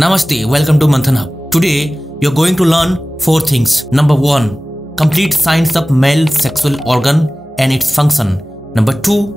Namaste, welcome to Manthan Hub. Today, you're going to learn four things. Number one, complete science of male sexual organ and its function. Number two,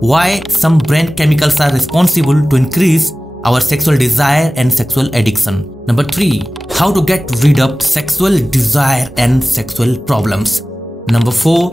why some brain chemicals are responsible to increase our sexual desire and sexual addiction. Number three, how to get rid of sexual desire and sexual problems. Number four,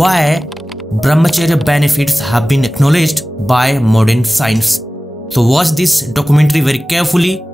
why brahmacharya benefits have been acknowledged by modern science. So watch this documentary very carefully.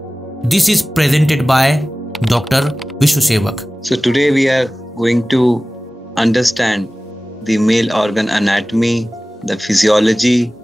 This is presented by Dr. Vishwasevak. So today we are going to understand the male organ anatomy, the physiology,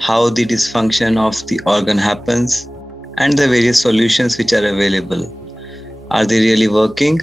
how the dysfunction of the organ happens, and the various solutions which are available. Are they really working?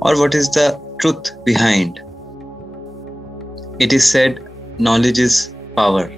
Or what is the truth behind? It is said knowledge is power,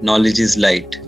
knowledge is light.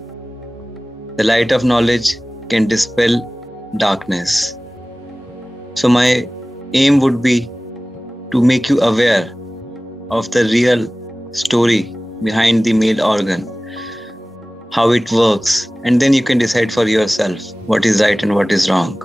The light of knowledge can dispel darkness. So, my aim would be to make you aware of the real story behind the male organ, how it works, and then you can decide for yourself what is right and what is wrong.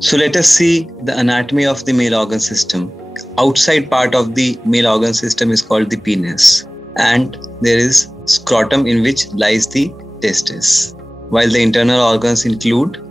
So, let us see the anatomy of the male organ system. Outside part of the male organ system is called the penis, and there is scrotum in which lies the testis, while the internal organs include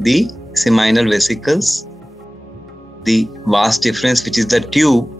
the seminal vesicles, the vas deferens, which is the tube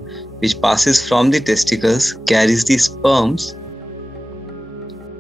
which passes from the testicles, carries the sperms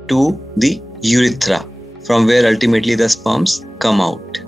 to the urethra, from where ultimately the sperms come out.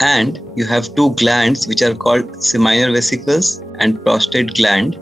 And you have two glands which are called seminal vesicles and prostate gland,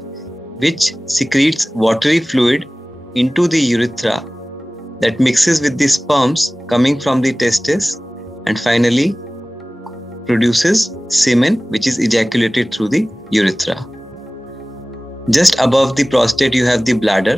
which secretes watery fluid into the urethra that mixes with the sperms coming from the testes and finally produces semen which is ejaculated through the urethra. Just above the prostate, you have the bladder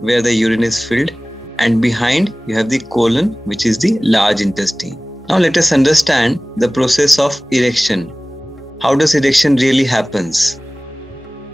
where the urine is filled, and behind you have the colon, which is the large intestine. Now let us understand the process of erection. How does erection really happens?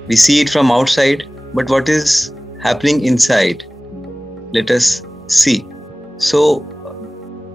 We see it from outside, but what is happening inside? Let us see. So,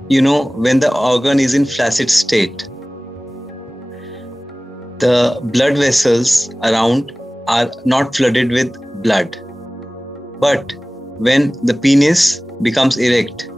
you know, when the organ is in flaccid state, the blood vessels around are not flooded with blood. But when the penis becomes erect,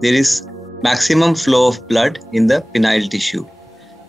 there is maximum flow of blood in the penile tissue.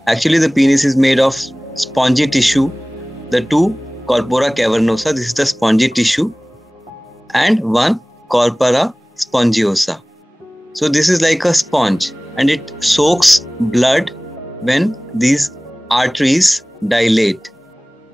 Actually, the penis is made of spongy tissue, the two corpora cavernosa, this is the spongy tissue, and one corpora spongiosa. So, this is like a sponge and it soaks blood when these arteries dilate.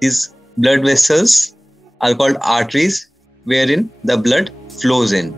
These blood vessels are called arteries wherein the blood flows in.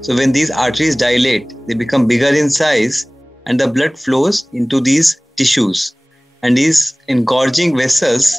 So when these arteries dilate, they become bigger in size and the blood flows into these tissues. And these engorging vessels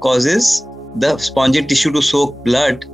causes the spongy tissue to soak blood,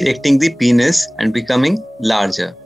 erecting the penis and becoming larger.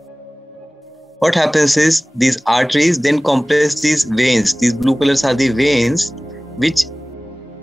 What happens is these arteries then compress these veins. These blue colors are the veins which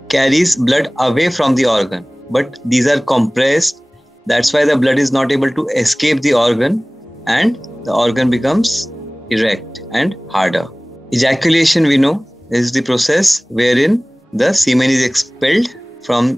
carries blood away from the organ but these are compressed that's why the blood is not able to escape the organ and the organ becomes erect and harder ejaculation we know is the process wherein the semen is expelled from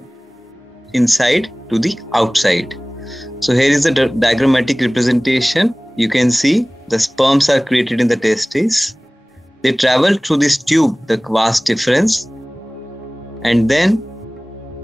inside to the outside so here is the di- diagrammatic representation. You can see the sperms are created in the testes they travel through this tube the vas deferens and then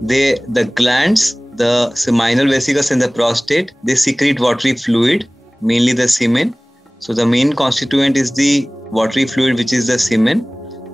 they the glands the seminal vesicles and the prostate they secrete watery fluid mainly the semen. So the main constituent is the watery fluid which is the semen.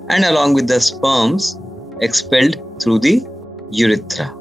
And along with the sperms expelled through the urethra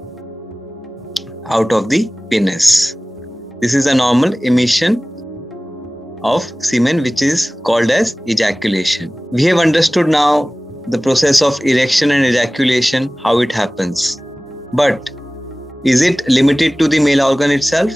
out of the penis this is a normal emission of semen which is called as ejaculation we have understood now the process of erection and ejaculation, how it happens. But is it limited to the male organ itself?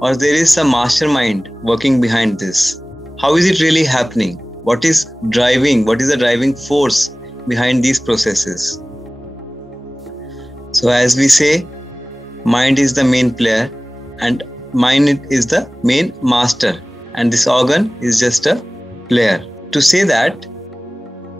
Or there is some mastermind working behind this? How is it really happening? What is driving? What is the driving force behind these processes? So, as we say, mind is the main player and mind is the main master, and this organ is just a player. to say that,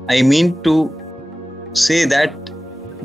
I mean to say that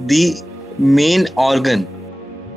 the main organ,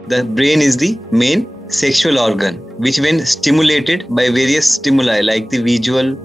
the brain is the main sexual organ, which, when stimulated by various stimuli like the visual,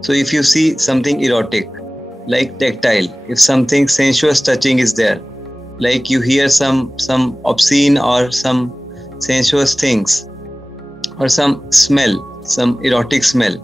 so if you see something erotic, like tactile, if something sensuous touching is there, like you hear some some obscene or some sensuous things, or some smell, some erotic smell,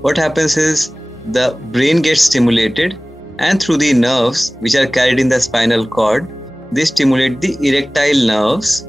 what happens is the brain gets stimulated and through the nerves which are carried in the spinal cord they stimulate the erectile nerves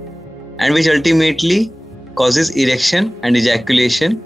and which ultimately causes erection and ejaculation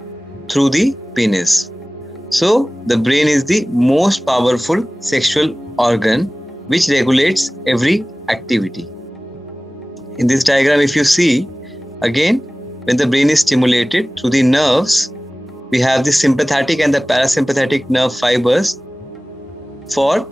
through the penis. So the brain is the most powerful sexual organ which regulates every activity. In this diagram if you see again when the brain is stimulated through the nerves we have the sympathetic and the parasympathetic nerve fibers for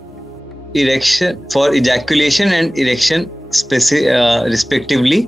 erection for ejaculation and erection speci- uh, respectively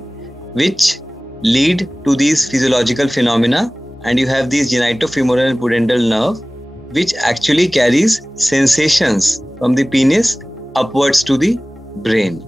which lead to these physiological phenomena. And you have these genitofemoral and pudendal nerve which actually carries sensations from the penis upwards to the brain.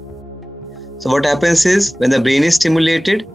So what happens is when the brain is stimulated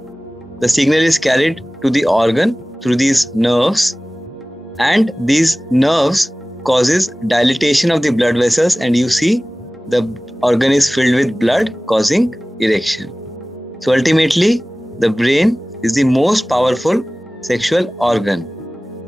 the signal is carried to the organ through these nerves and these nerves causes dilatation of the blood vessels and you see the organ is filled with blood causing erection. So ultimately the brain is the most powerful sexual organ.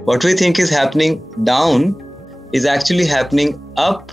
What we think is happening down is actually happening up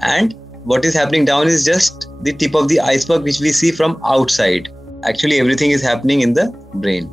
and what is happening down is just the tip of the iceberg which we see from outside actually everything is happening in the brain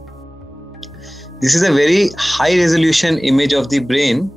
this is a very high resolution image of the brain.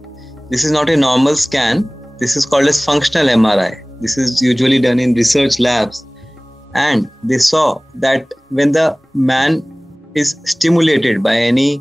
This is not a normal scan. This is called as functional MRI. This is usually done in research labs. And they saw that when the man is stimulated by any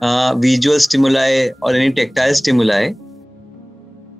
uh, visual stimuli or any tactile stimuli,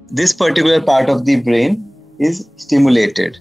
this particular part of the brain is stimulated.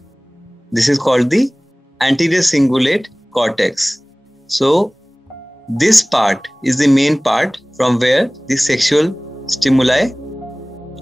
This is called the anterior cingulate cortex. So this part is the main part from where the sexual stimuli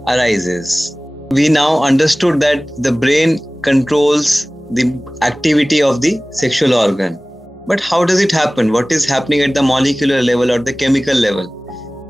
arises. We now understood that the brain controls the activity of the sexual organ. But how does it happen? What is happening at the molecular level or the chemical level?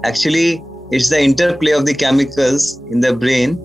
Actually, it's the interplay of the chemicals in the brain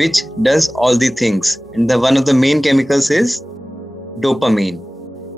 which does all the things. And the one of the main chemicals is dopamine.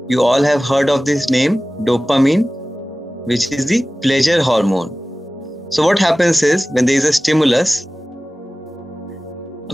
You all have heard of this name, dopamine which is the pleasure hormone. So, what happens is when there is a stimulus,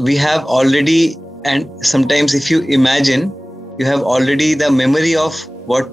we have already, and sometimes if you imagine, you have already the memory of what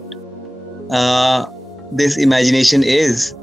uh, this imagination is,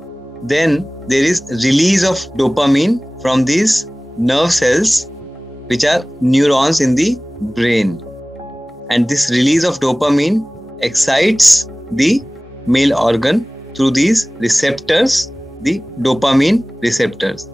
then there is release of dopamine from these nerve cells, which are neurons in the brain. And this release of dopamine excites the male organ through these receptors, the dopamine receptors.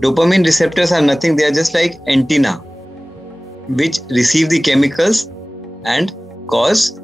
Dopamine receptors are nothing, they are just like antenna which receive the chemicals and cause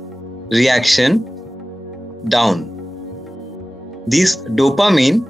reaction down. This dopamine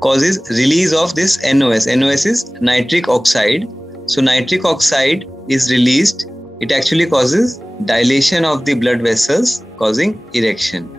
causes release of this NOS. NOS is nitric oxide. So nitric oxide is released. It actually causes dilation of the blood vessels causing erection.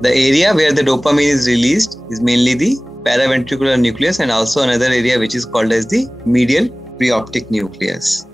The area where the dopamine is released is mainly the paraventricular nucleus and also another area which is called as the medial preoptic nucleus.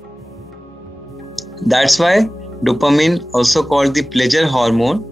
That's why dopamine, also called the pleasure hormone,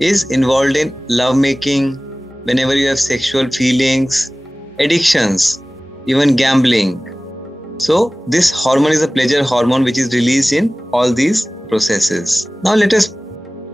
is involved in lovemaking, whenever you have sexual feelings, addictions, even gambling. So, this hormone is a pleasure hormone which is released in all these processes. Now, let us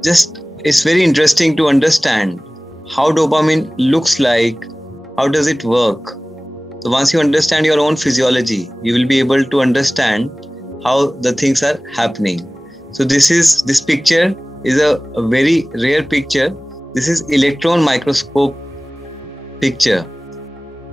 just it's very interesting to understand how dopamine looks like, how does it work. So once you understand your own physiology, you will be able to understand how the things are happening. So this is this picture is a, a very rare picture. This is electron microscope picture.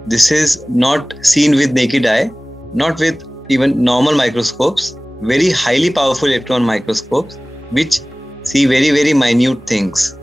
This is not seen with naked eye, not with even normal microscopes, very highly powerful electron microscopes, which see very very minute things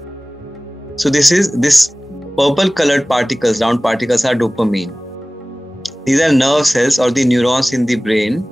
so this is this purple colored particles round particles are dopamine these are nerve cells or the neurons in the brain.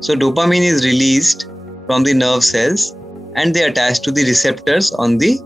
So dopamine is released from the nerve cells and they attach to the receptors on the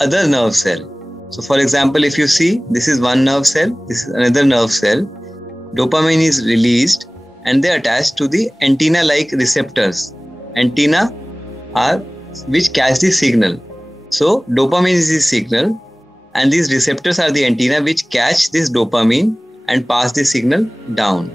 other nerve cell. So for example, if you see this is one nerve cell, this is another nerve cell, dopamine is released and they attach to the antenna-like receptors. Antenna are which catch the signal. So dopamine is the signal and these receptors are the antenna which catch this dopamine and pass the signal down.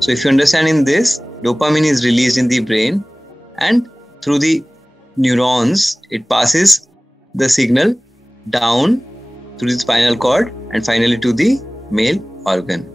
So if you understand in this, dopamine is released in the brain and through the neurons, it passes the signal down through the spinal cord and finally to the male organ.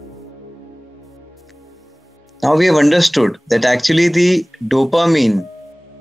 Now we have understood that actually the dopamine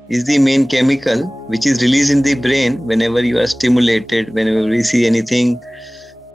is the main chemical which is released in the brain whenever you are stimulated, whenever we see anything,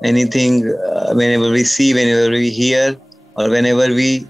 anything, uh, whenever we see, whenever we hear, or whenever we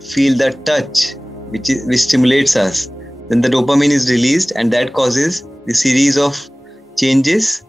feel the touch which, is, which stimulates us. Then the dopamine is released, and that causes the series of changes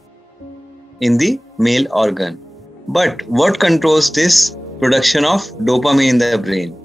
in the male organ. But what controls this production of dopamine in the brain?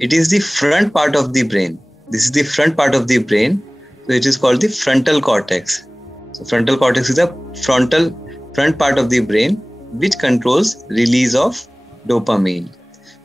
It is the front part of the brain this is the front part of the brain. So it is called the frontal cortex. So frontal cortex is the frontal front part of the brain which controls release of dopamine.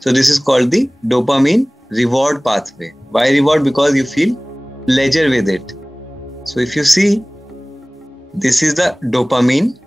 So this is called the dopamine reward pathway. Why reward? Because you feel pleasure with it. So if you see, this is the dopamine,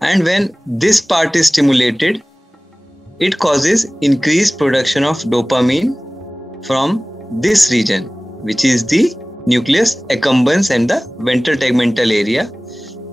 and when this part is stimulated, it causes increased production of dopamine from this region, which is the nucleus accumbens and the ventral tegmental area,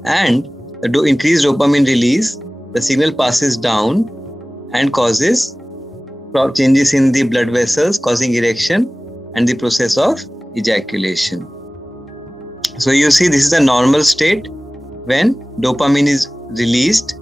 and do- increased dopamine release, the signal passes down and causes changes in the blood vessels, causing erection and the process of ejaculation. So you see, this is the normal state when dopamine is released,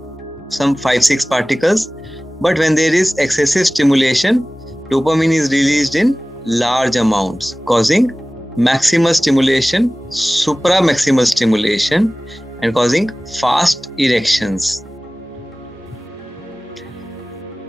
some five six particles. But when there is excessive stimulation, dopamine is released in large amounts, causing maximal stimulation, supramaximal stimulation, and causing fast erections.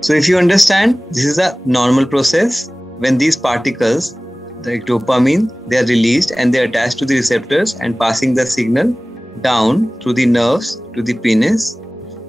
So, if you understand, this is a normal process when these particles, like dopamine, they are released and they attach to the receptors and passing the signal down through the nerves to the penis.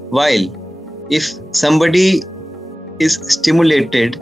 While if somebody is stimulated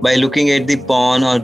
by looking at the porn or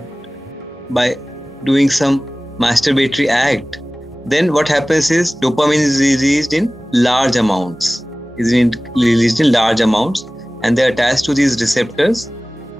by doing some masturbatory act, then what happens is dopamine is released in large amounts. Is released in large amounts, and they attach to these receptors.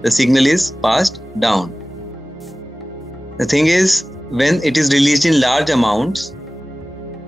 The signal is passed down. The thing is, when it is released in large amounts,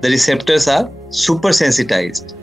the receptors are super sensitized.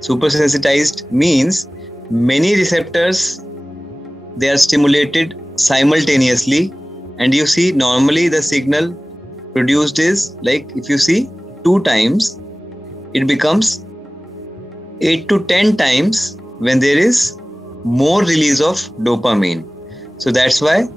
Super sensitized means many receptors they are stimulated simultaneously. And you see normally the signal produced is like if you see two times it becomes 8 to 10 times when there is more release of dopamine. So that's why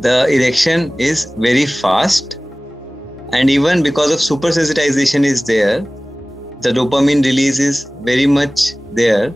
the erection is very fast. And even because of supersensitization is there the dopamine release is very much there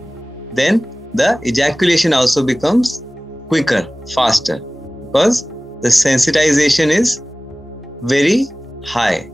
then the ejaculation also becomes quicker faster because the sensitization is very high.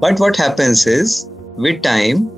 But what happens is, with time,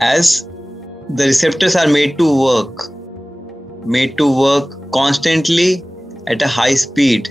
as the receptors are made to work, made to work constantly at a high speed,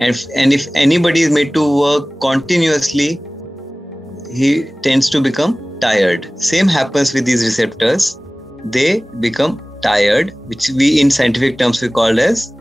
and if, and if anybody is made to work continuously, he tends to become tired. Same happens with these receptors. They become tired, which we in scientific terms we call as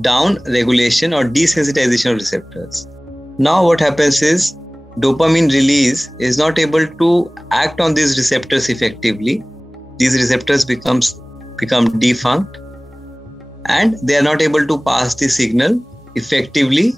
down regulation or desensitization of receptors. Now what happens is dopamine release is not able to act on these receptors effectively. These receptors becomes become defunct and they are not able to pass the signal effectively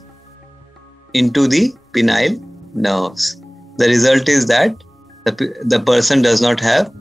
into the penile nerves. The result is that the, the person does not have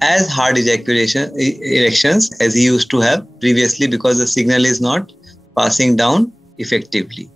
as hard ejaculation erections as he used to have previously because the signal is not passing down effectively.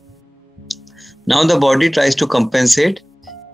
Now the body tries to compensate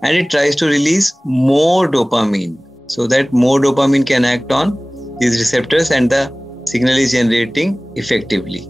and it tries to release more dopamine so that more dopamine can act on these receptors and the signal is generating effectively.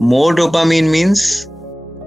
More dopamine means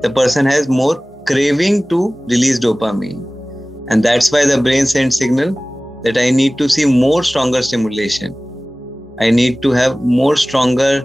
the person has more craving to release dopamine. And that's why the brain sends signal that I need to see more stronger stimulation. I need to have more stronger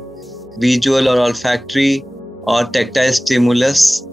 visual or olfactory or tactile stimulus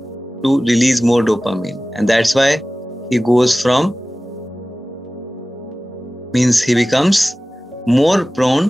to release more dopamine. And that's why he goes from means he becomes more prone,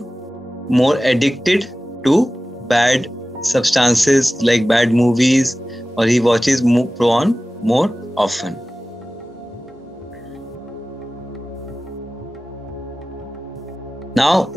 more addicted to bad substances like bad movies, or he watches porn more often. Now,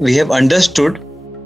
we have understood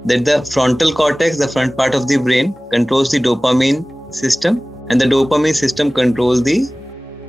that the frontal cortex, the front part of the brain, controls the dopamine system, and the dopamine system controls the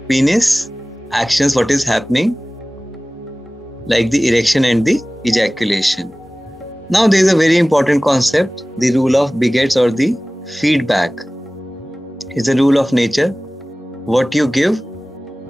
penis actions, what is happening, like the erection and the ejaculation. Now, there is a very important concept the rule of Begets or the feedback. Is a rule of nature. What you give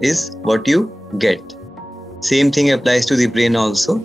is what you get. Same thing applies to the brain also.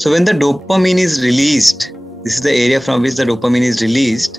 So, when the dopamine is released, this is the area from which the dopamine is released.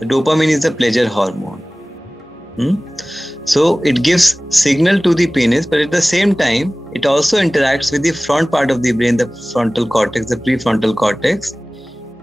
The dopamine is the pleasure hormone. Hmm? So it gives signal to the penis, but at the same time, it also interacts with the front part of the brain, the frontal cortex, the prefrontal cortex,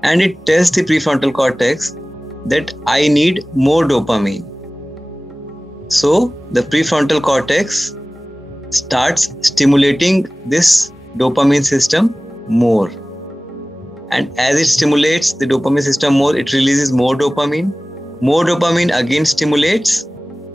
and it tells the prefrontal cortex that I need more dopamine. So the prefrontal cortex starts stimulating this dopamine system more. And as it stimulates the dopamine system more, it releases more dopamine. More dopamine again stimulates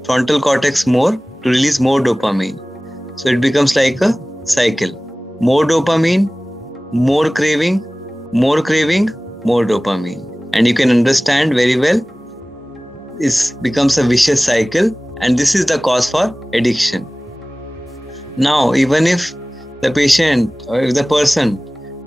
frontal cortex more to release more dopamine. So it becomes like a cycle. More dopamine, more craving, more craving, more dopamine. And you can understand very well this becomes a vicious cycle and this is the cause for addiction. Now, even if the patient or if the person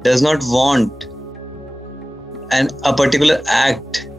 does not want an, a particular act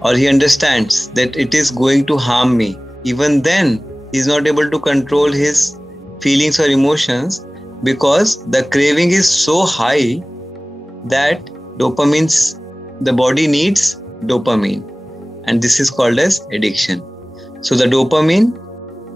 or he understands that it is going to harm me, even then he is not able to control his feelings or emotions because the craving is so high that dopamine the body needs dopamine and this is called as addiction. So the dopamine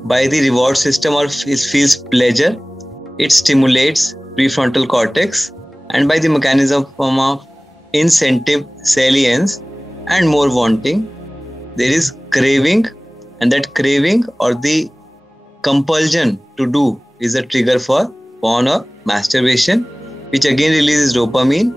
by the reward system or feels pleasure it stimulates prefrontal cortex and by the mechanism of incentive salience and more wanting there is craving and that craving or the compulsion to do is a trigger for porn or masturbation which again releases dopamine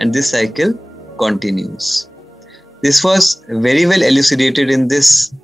and this cycle continues. This was very well elucidated in this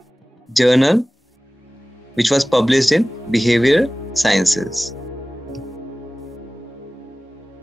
journal which was published in behavioral sciences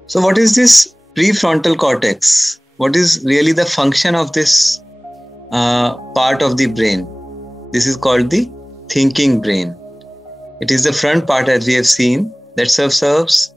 so what is this prefrontal cortex what is really the function of this uh, part of the brain. This is called the thinking brain. It is the front part, as we have seen, that serves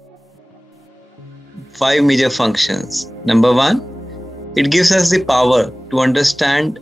five major functions. Number one, it gives us the power to understand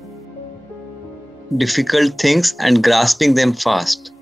difficult things and grasping them fast.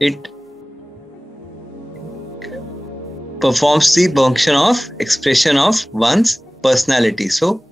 It performs the function of expression of one's personality. So,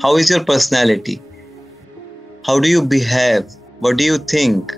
how is your personality? How do you behave? What do you think?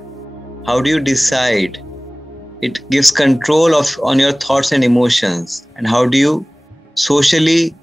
How do you decide? It gives control of on your thoughts and emotions. And how do you socially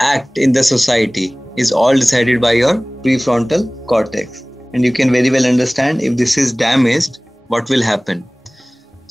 act in the society is all decided by your prefrontal cortex. And you can very well understand if this is damaged, what will happen.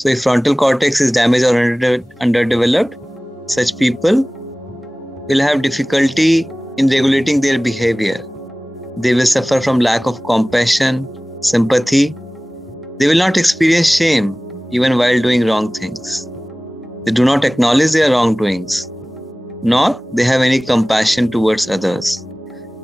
So, if frontal cortex is damaged or underdeveloped, such people will have difficulty in regulating their behavior. They will suffer from lack of compassion, sympathy. They will not experience shame even while doing wrong things. They do not acknowledge their wrongdoings, nor they have any compassion towards others.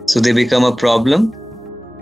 So they become a problem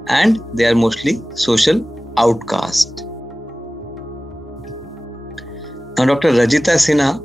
and they are mostly social outcast. Now, Dr. Rajita Sinha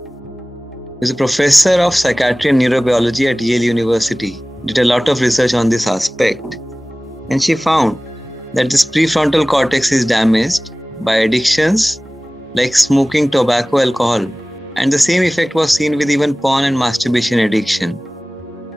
is a professor of psychiatry and neurobiology at Yale University. Did a lot of research on this aspect. And she found that this prefrontal cortex is damaged by addictions like smoking, tobacco, alcohol, And the same effect was seen with even porn and masturbation addiction,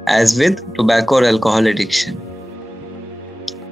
as with tobacco or alcohol addiction.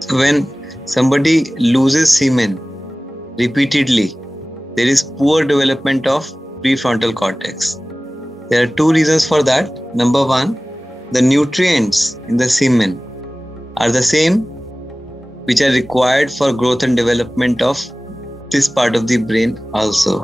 When somebody loses semen repeatedly, there is poor development of prefrontal cortex. There are two reasons for that. Number one, the nutrients in the semen are the same which are required for growth and development of this part of the brain also.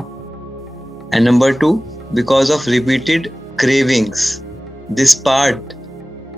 And number two, because of repeated cravings, this part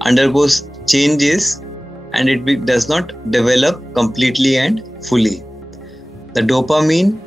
undergoes changes and it does not develop completely and fully. The dopamine,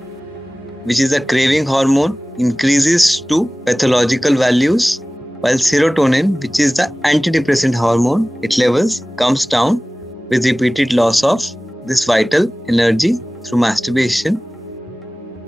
which is a craving hormone, increases to pathological values, while serotonin, which is the antidepressant hormone, its levels comes down with repeated loss of this vital energy through masturbation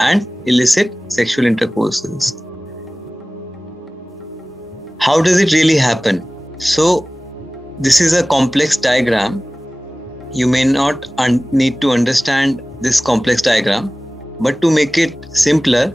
and illicit sexual intercourses. How does it really happen? So, this is a complex diagram. You may not un- need to understand this complex diagram, but to make it simpler,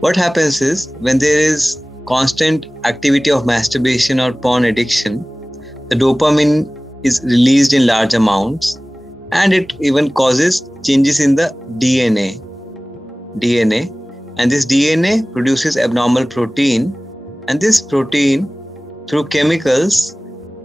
what happens is when there is constant activity of masturbation or porn addiction, the dopamine is released in large amounts and it even causes changes in the DNA. DNA and this DNA produces abnormal protein and this protein through chemicals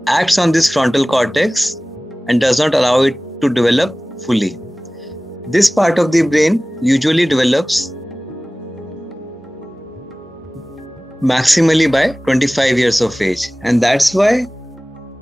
acts on this frontal cortex and does not allow it to develop fully. This part of the brain usually develops maximally by 25 years of age. And that's why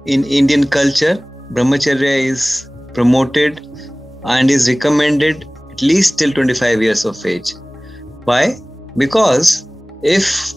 in Indian culture brahmacharya is promoted and is recommended at least till 25 years of age. Why? Because if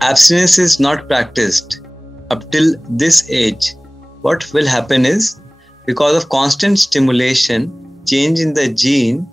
abstinence is not practiced up till this age what will happen is because of constant stimulation change in the gene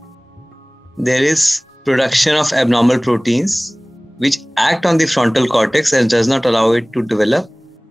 there is production of abnormal proteins which act on the frontal cortex and does not allow it to develop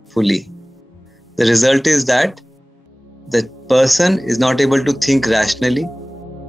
fully the result is that the person is not able to think rationally,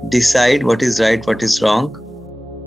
decide what is right, what is wrong,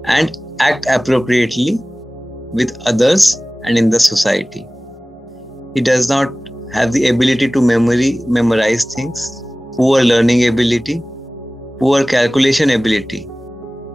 and act appropriately with others and in the society. He does not have the ability to memory memorize things, poor learning ability, poor calculation ability,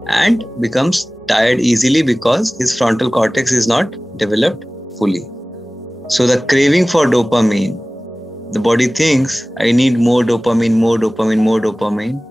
and becomes tired easily because his frontal cortex is not developed fully. So the craving for dopamine the body thinks I need more dopamine, more dopamine, more dopamine.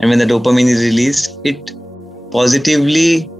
And when the dopamine is released, it positively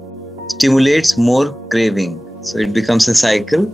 stimulates more craving. So it becomes a cycle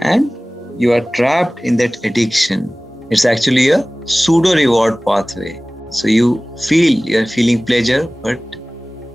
and you are trapped in that addiction. It's actually a pseudo reward pathway. So you feel you are feeling pleasure, but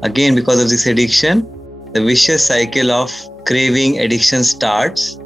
again, because of this addiction, the vicious cycle of craving addiction starts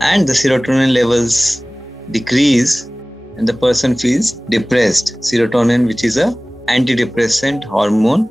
and the serotonin levels decrease and the person feels depressed. Serotonin which is a antidepressant hormone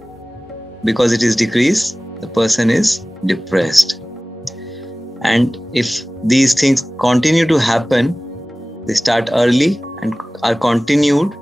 because it is decreased the person is depressed. And if these things continue to happen they start early and are continued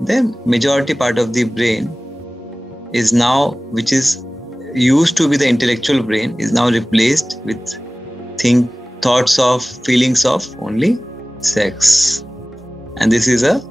then majority part of the brain is now which is used to be the intellectual brain is now replaced with think thoughts of feelings of only sex. And this is a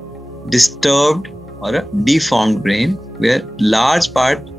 disturbed or a deformed brain where large part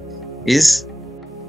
is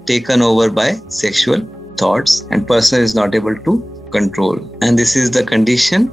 taken over by sexual thoughts and person is not able to control. And this is the condition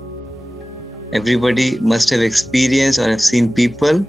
everybody must have experienced or have seen people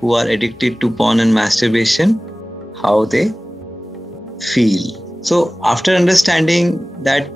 who are addicted to porn and masturbation how they feel so after understanding that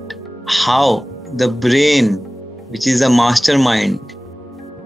how the brain which is a mastermind,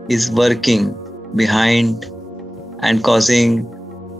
is working behind and causing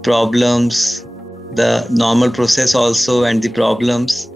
problems, the normal process also and the problems.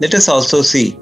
Let us also see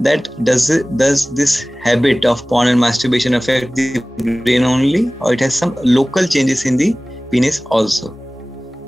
that does it, does this habit of porn and masturbation affect the brain only or it has some local changes in the penis also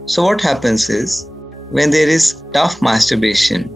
so what happens is when there is tough masturbation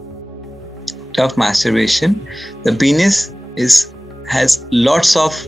tough masturbation the penis is has lots of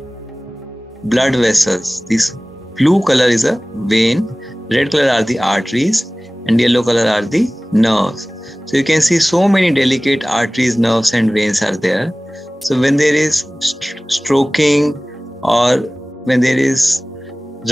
blood vessels. This blue color is a vein, red color are the arteries, and yellow color are the nerves. So you can see so many delicate arteries, nerves, and veins are there. So when there is st- stroking or when there is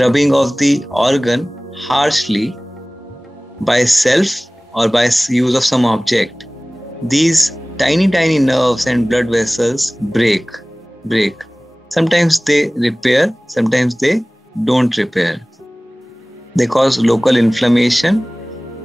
rubbing of the organ harshly by self or by use of some object, these tiny tiny nerves and blood vessels break break sometimes they repair sometimes they don't repair they cause local inflammation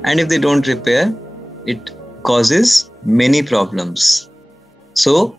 and if they don't repair it causes many problems. So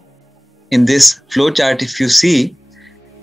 in this flow chart if you see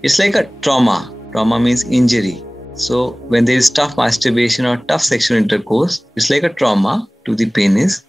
it's like a trauma. Trauma means injury. So when there is tough masturbation or tough sexual intercourse it's like a trauma to the penis.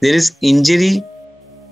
There is injury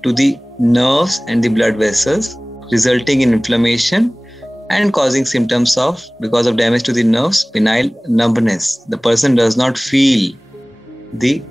to the nerves and the blood vessels resulting in inflammation and causing symptoms of because of damage to the nerves penile numbness. The person does not feel the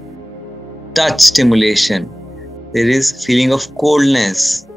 touch stimulation. There is feeling of coldness.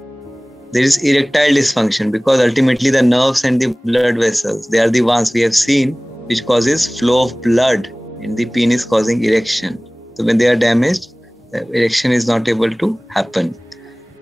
There is erectile dysfunction because ultimately the nerves and the blood vessels they are the ones we have seen which causes flow of blood in the penis causing erection. So when they are damaged the erection is not able to happen.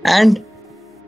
And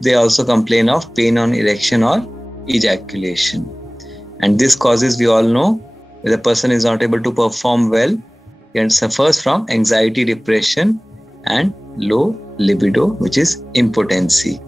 they also complain of pain on erection or ejaculation. And this causes, we all know, the person is not able to perform well, and suffers from anxiety, depression, and low libido, which is impotency.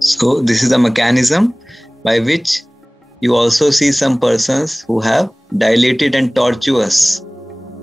So, this is the mechanism by which you also see some persons who have dilated and tortuous,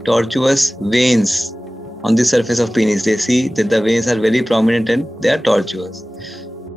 tortuous veins on the surface of penis. They see that the veins are very prominent and they are tortuous.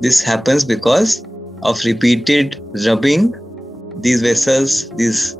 This happens because of repeated rubbing. These vessels, these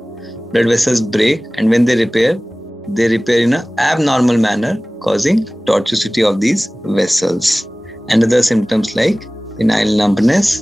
blood vessels break, and when they repair, they repair in an abnormal manner, causing tortuosity of these vessels. And other symptoms like penile numbness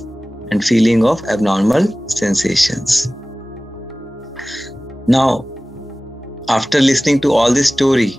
and feeling of abnormal sensations. Now, after listening to all this story,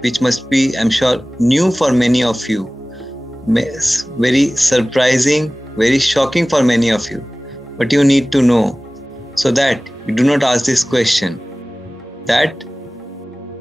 which must be, I'm sure, new for many of you, very surprising, very shocking for many of you. But you need to know so that you do not ask this question that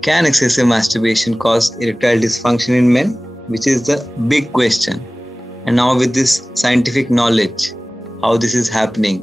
can excessive masturbation cause erectile dysfunction in men? Which is the big question. And now, with this scientific knowledge, how this is happening,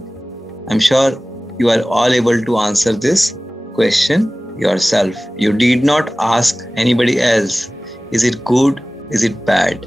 I'm sure you are all able to answer this question yourself. You did not ask anybody else, is it good? Is it bad?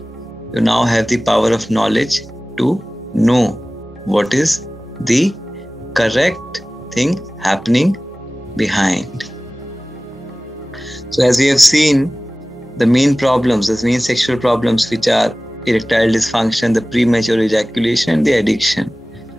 you now have the power of knowledge to know what is the correct thing happening behind. So, as we have seen, the main problems, the main sexual problems, which are erectile dysfunction, the premature ejaculation, the addiction.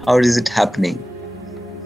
How is it happening?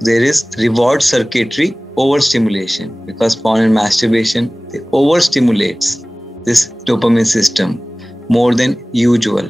There is reward circuitry overstimulation because porn and masturbation they overstimulates this dopamine system more than usual.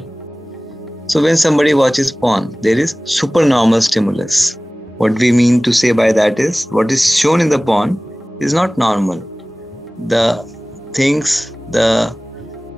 So, when somebody watches porn, there is supernormal stimulus. What we mean to say by that is what is shown in the porn is not normal. The things, the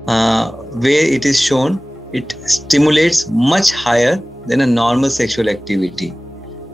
uh, way it is shown, it stimulates much higher than a normal sexual activity.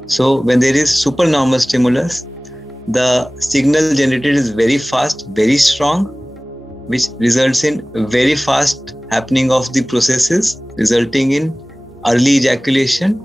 So, when there is supernormal stimulus, the signal generated is very fast, very strong, which results in very fast happening of the processes resulting in early ejaculation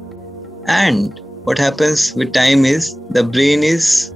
and what happens with time is the brain is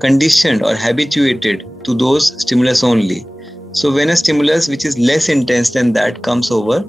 conditioned or habituated to those stimulus only so when a stimulus which is less intense than that comes over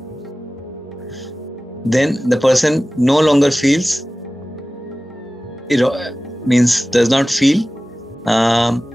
then the person no longer feels it means does not feel um,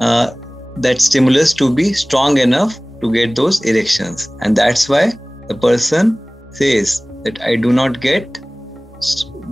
uh, that stimulus to be strong enough to get those erections. And that's why the person says that I do not get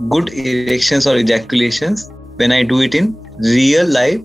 good erections or ejaculations when I do it in real life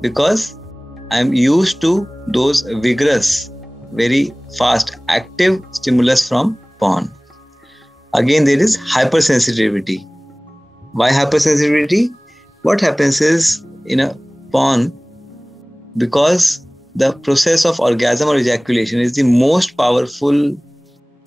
because I'm used to those vigorous, very fast, active stimulus from porn. Again, there is hypersensitivity. Why hypersensitivity? What happens is in a porn, because the process of orgasm or ejaculation is the most powerful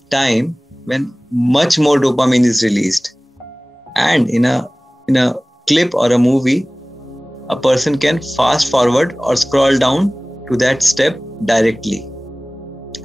time when much more dopamine is released and in a in a clip or a movie a person can fast forward or scroll down to that step directly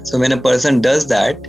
So when a person does that,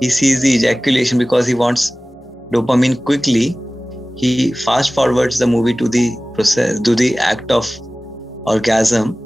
he sees the ejaculation because he wants dopamine quickly. He fast forwards the movie to the process, to the act of orgasm.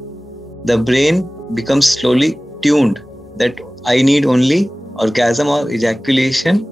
The brain becomes slowly tuned that I need only orgasm or ejaculation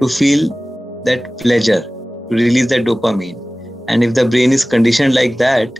to feel that pleasure, to release that dopamine. And if the brain is conditioned like that,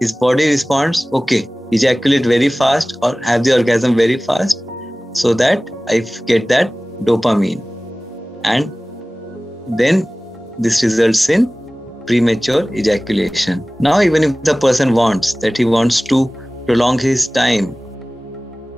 his body responds, okay, ejaculate very fast or have the orgasm very fast so that I get that dopamine. And then this results in premature ejaculation. Now, even if the person wants that he wants to prolong his time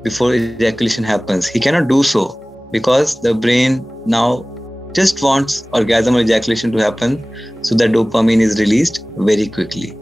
before ejaculation happens, he cannot do so because the brain now just wants orgasm or ejaculation to happen so that dopamine is released very quickly.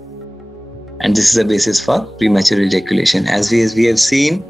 And this is the basis for premature ejaculation. As we as we have seen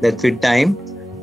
that with time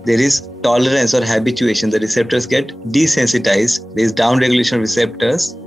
there is tolerance or habituation. The receptors get desensitized. There is down regulation of receptors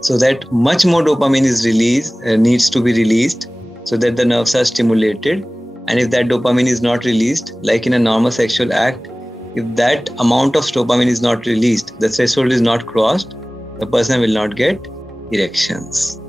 so that much more dopamine is released uh, needs to be released so that the nerves are stimulated. And if that dopamine is not released like in a normal sexual act if that amount of dopamine is not released the threshold is not crossed the person will not get erections.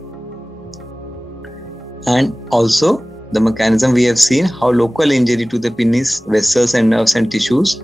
And also the mechanism we have seen how local injury to the penis vessels and nerves and tissues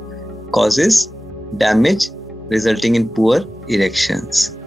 causes damage resulting in poor erections.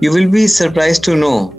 You will be surprised to know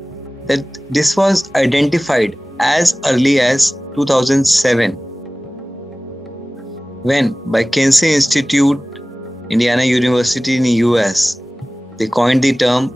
that this was identified as early as 2007 when by Kinsey Institute Indiana University in the US they coined the term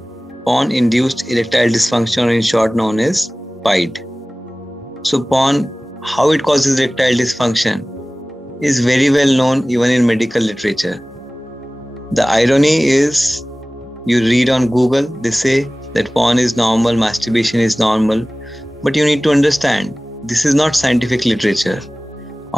porn induced erectile dysfunction or in short known as PIDE so, porn, how it causes erectile dysfunction, is very well known even in medical literature. The irony is, you read on Google, they say that porn is normal, masturbation is normal, but you need to understand this is not scientific literature.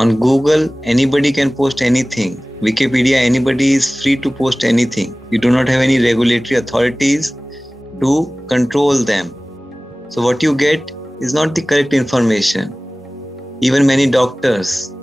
On Google, anybody can post anything. Wikipedia, anybody is free to post anything. You do not have any regulatory authorities to control them. So, what you get is not the correct information. Even many doctors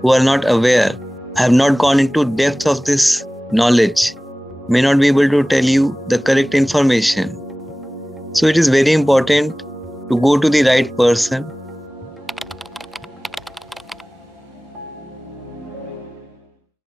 who are not aware, have not gone into depth of this knowledge, may not be able to tell you the correct information. So it is very important to go to the right person